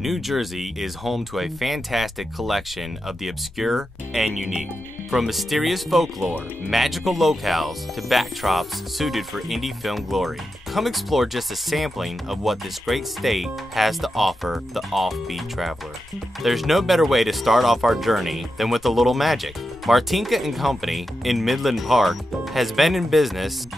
New Jersey is home to a fantastic collection of the obscure and unique. From mysterious folklore, magical locales, to backdrops suited for indie film glory. Come explore just a sampling of what this great state has to offer the offbeat traveler. There's no better way to start off our journey than with a little magic. Martinka and Company in Midland Park has been in business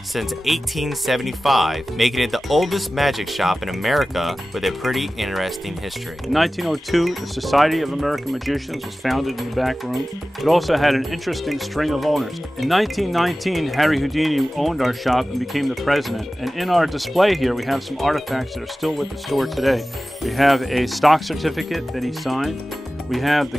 since 1875, making it the oldest magic shop in America with a pretty interesting history. In 1902, the Society of American Magicians was founded in the back room. It also had an interesting string of owners. In 1919, Harry Houdini owned our shop and became the president. And in our display here, we have some artifacts that are still with the store today. We have a stock certificate that he signed. We have the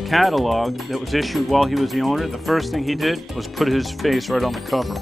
catalog that was issued while he was the owner. The first thing he did was put his face right on the cover.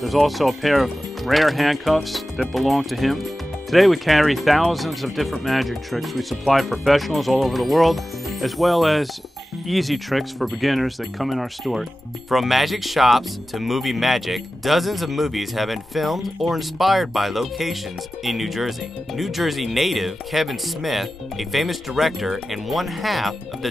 There's also a pair of rare handcuffs that belong to him. Today we carry thousands of different magic tricks. We supply professionals all over the world, as well as easy tricks for beginners that come in our store. From magic shops to movie magic, dozens of movies have been filmed or inspired by locations in New Jersey. New Jersey native Kevin Smith, a famous director and one half of the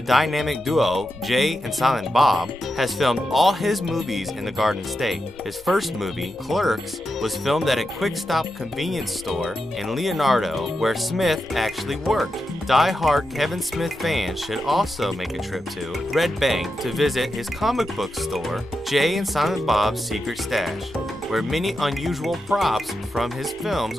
dynamic duo Jay and Silent Bob, has filmed all his movies in the Garden State. His first movie, Clerks, was filmed at a quick stop convenience store in Leonardo where Smith actually worked. Die-hard Kevin Smith fans should also make a trip to Red Bank to visit his comic book store, Jay and Silent Bob's Secret Stash, where many unusual props from his films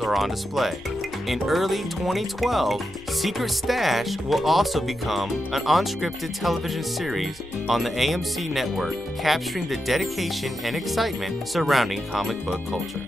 are on display. In early 2012, Secret Stash will also become an unscripted television series on the AMC network, capturing the dedication and excitement surrounding comic book culture.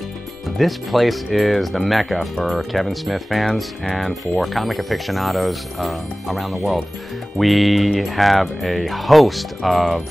This place is the mecca for Kevin Smith fans and for comic aficionados uh, around the world. We have a host of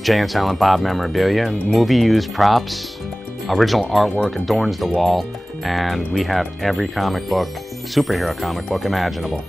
Jay and Silent Bob memorabilia, movie used props, original artwork adorns the wall, and we have every comic book, superhero comic book imaginable.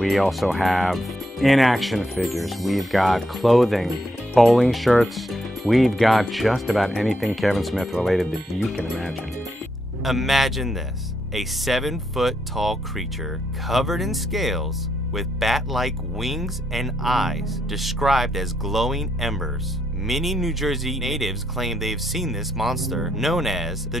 We also have in-action figures. We've got clothing, bowling shirts, We've got just about anything Kevin Smith related that you can imagine. Imagine this a seven foot tall creature covered in scales with bat like wings and eyes, described as glowing embers. Many New Jersey natives claim they've seen this monster, known as the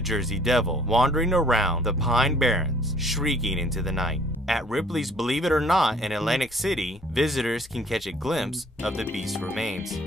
Jersey Devil, wandering around the Pine Barrens, shrieking into the night. At Ripley's Believe It or Not in Atlantic City, visitors can catch a glimpse of the beast's remains.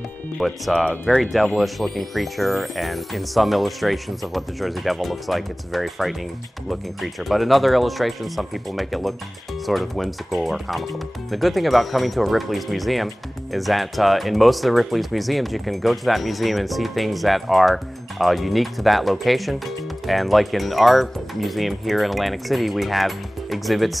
It's a very devilish looking creature and in some illustrations of what the Jersey Devil looks like, it's a very frightening looking creature. But in other illustrations, some people make it look sort of whimsical or comical. The good thing about coming to a Ripley's museum is that uh, in most of the Ripley's museums, you can go to that museum and see things that are uh, unique to that location. And like in our museum here in Atlantic City, we have exhibits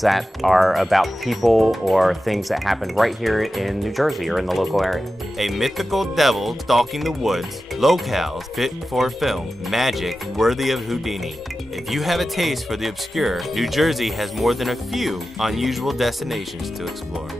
that are about people or things that happened right here in New Jersey or in the local area. A mythical devil stalking the woods, locales fit for film, magic worthy of Houdini. If you have a taste for the obscure, New Jersey has more than a few unusual destinations to explore.